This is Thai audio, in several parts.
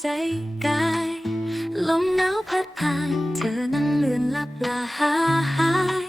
ใจกาย ลมหนาวพัดผ่าน เธอนั้นเลือนลับลาหาย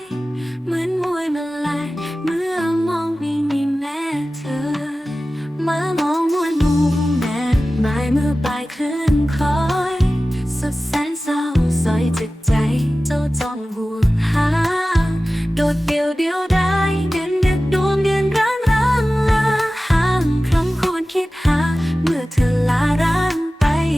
เหมือนมวยมาลาย เมื่อมองไม่มีแม่เธอ มามองมวนมุมแม่ไม้มือปลายคลื่นคอ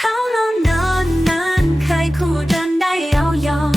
เขาเรานอนนานเคยคู่เดินได้เอายอม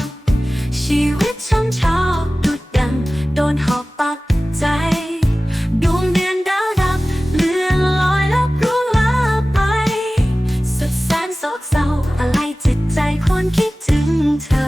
ชีวิตช่างชอบดุดดัง โดนหอบปักใจ ดวงเดือนดาวดับเลื่อนลอยลับรู้ลาไป สุดแสนโศกเศร้าอะไรจิตใจคนคิดถึงเธอ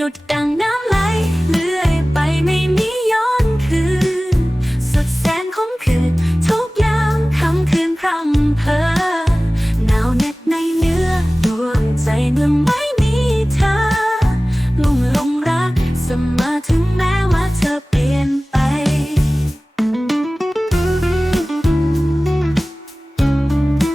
ดุดดังน้ำไหลเลื่อยไปไม่มีย้อนคืน สุดแสนคมคืนทุกยามคำคืนพรำเพอ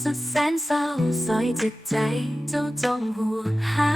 สุดแสนเศร้าซอยจิตใจ เจ้าจองหัวหา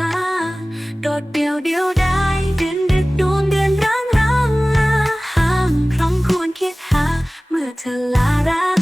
โดดเดียวเดียวได้เดือนดึกดวงเดือนร้างร้างลาห่างครั้งควรคิดหา เมื่อเธอลาร้างไ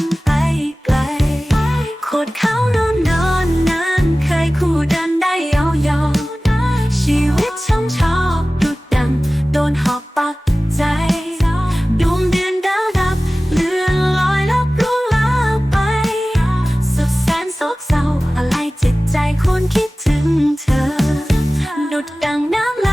ปไก ดุดดังน้ำไหล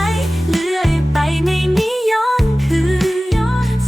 เลื่อยไปไม่มีย้อนคืน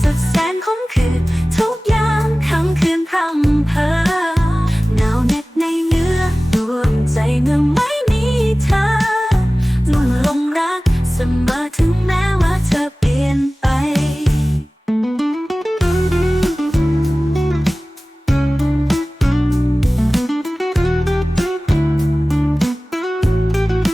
สุดแสนคมคืนทุกอย่างคำคืนพรำเพอหนาวเหน็ดในเนื้อดวงใจเมื่อ